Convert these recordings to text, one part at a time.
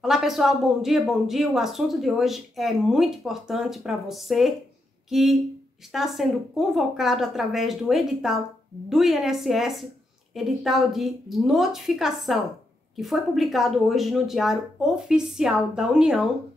Olá pessoal, bom dia, bom dia. O assunto de hoje é muito importante para você que está sendo convocado através do edital do INSS, edital de notificação, que foi publicado hoje no Diário Oficial da União,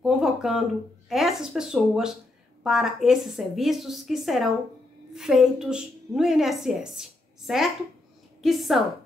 convocando essas pessoas para esses serviços que serão feitos no INSS, certo? Que são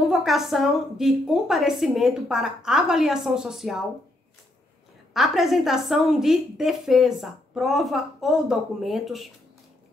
convocação de comparecimento para avaliação social, apresentação de defesa, prova ou documentos,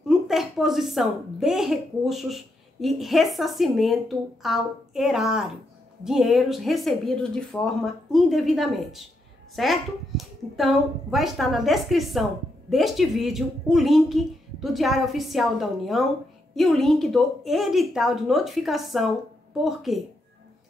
interposição de recursos e ressarcimento ao erário, dinheiros recebidos de forma indevidamente, certo? Então, vai estar na descrição deste vídeo o link do Diário Oficial da União e o link do edital de notificação por quê?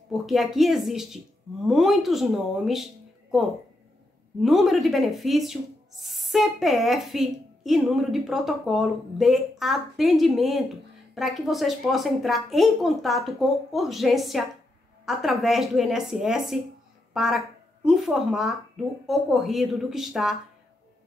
Porque aqui existe muitos nomes com número de benefício, CPF e número de protocolo de atendimento para que vocês possam entrar em contato com urgência através do INSS para informar do ocorrido, do que está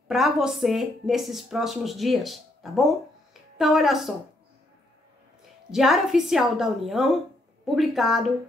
para você nesses próximos dias, tá bom? Então, olha só. Diário Oficial da União, publicado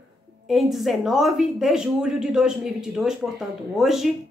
em 19 de julho de 2022, portanto, hoje,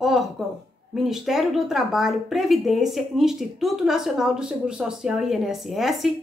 órgão Ministério do Trabalho, Previdência Instituto Nacional do Seguro Social INSS,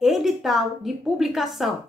edital de publicação,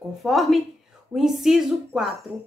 conforme o inciso 4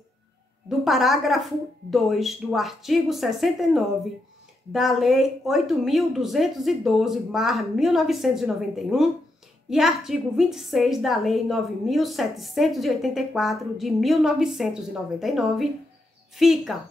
do parágrafo 2 do artigo 69 da Lei 8.212-1991 e artigo 26 da Lei 9784 de 1999, ficam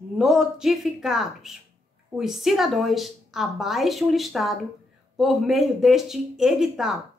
notificados os cidadãos abaixo listado por meio deste edital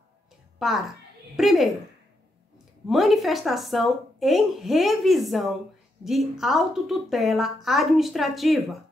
para, primeiro, manifestação em revisão de autotutela administrativa.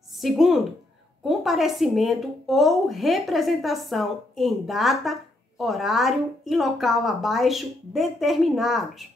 Segundo, comparecimento ou representação em data horário e local abaixo determinados.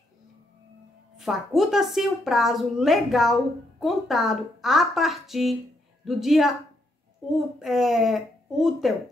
Faculta-se o prazo legal contado a partir do dia é, útil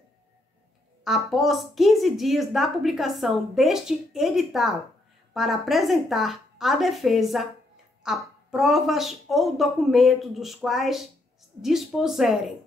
após 15 dias da publicação deste edital para apresentar à defesa a provas ou documentos dos quais dispuserem,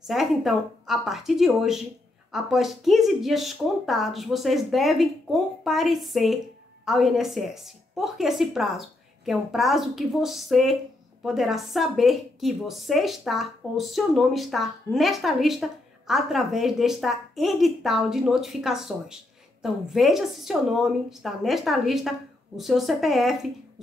certo? Então, a partir de hoje, após 15 dias contados, vocês devem comparecer ao INSS. Por que esse prazo? Que é um prazo que você poderá saber que você está ou seu nome está nesta lista através desta edital de notificações. Então, veja se seu nome está nesta lista, o seu CPF, o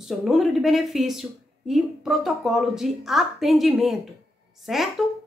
seu número de benefício e o protocolo de atendimento, certo?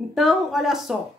Então, olha só,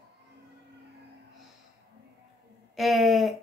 é,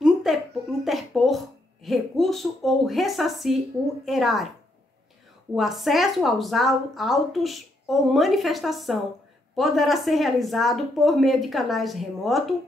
interpor, interpor recurso ou ressarcir o erário. O acesso aos autos ou manifestação poderá ser realizado por meio de canais remoto,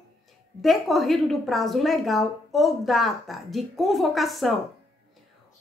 decorrido do prazo legal ou data de convocação.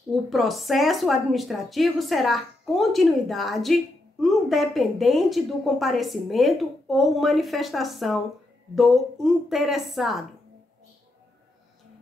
O processo administrativo será continuidade independente do comparecimento ou manifestação do interessado.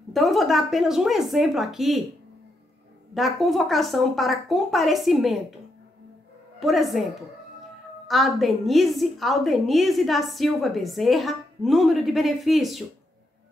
Então, eu vou dar apenas um exemplo aqui da convocação para comparecimento. Por exemplo, a Denise, Aldenise da Silva Bezerra, número de benefício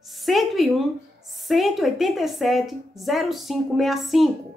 101 187 0565.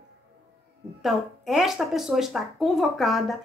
Então, esta pessoa está convocada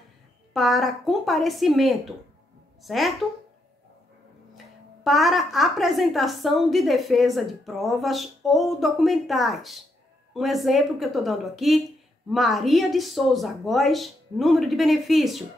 para comparecimento, certo? Para apresentação de defesa de provas ou documentais. Um exemplo que eu estou dando aqui, Maria de Souza Góes, número de benefício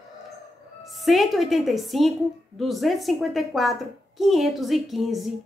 185 254 515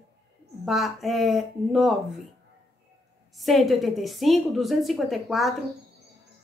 é, 9. 185 254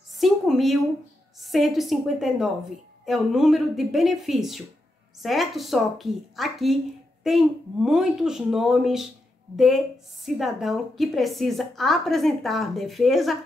5159 é o número de benefício, certo? Só que aqui tem muitos nomes de cidadão que precisa apresentar defesa,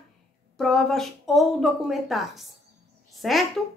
provas ou documentais, certo?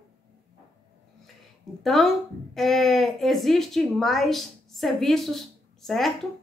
Então, é, existe mais serviços, certo?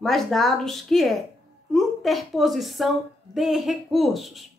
Mais dados que é interposição de recursos.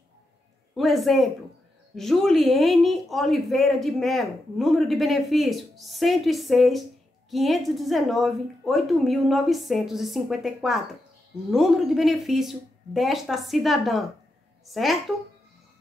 Um exemplo, Juliene Oliveira de Melo, número de benefício 106 519 8.954, número de benefício desta cidadã, certo?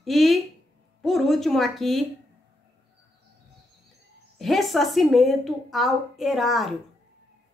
E por último aqui, ressarcimento ao erário.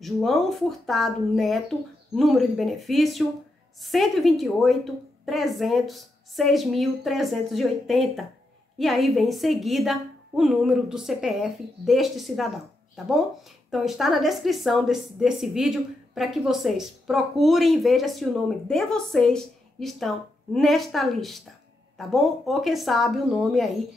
João Furtado Neto, número de benefício 128 300 6.380. E aí vem em seguida o número do CPF deste cidadão, tá bom? Então está na descrição desse, desse vídeo para que vocês procurem e vejam se o nome de vocês estão nesta lista, tá bom? Ou quem sabe o nome aí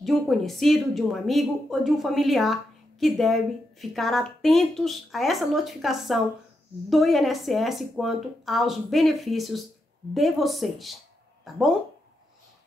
de um conhecido, de um amigo ou de um familiar que deve ficar atentos a essa notificação do INSS quanto aos benefícios de vocês, tá bom?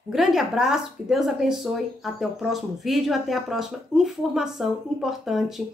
Um grande abraço, que Deus abençoe. Até o próximo vídeo, até a próxima informação importante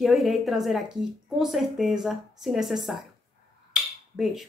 que eu irei trazer aqui, com certeza, se necessário. Beijo.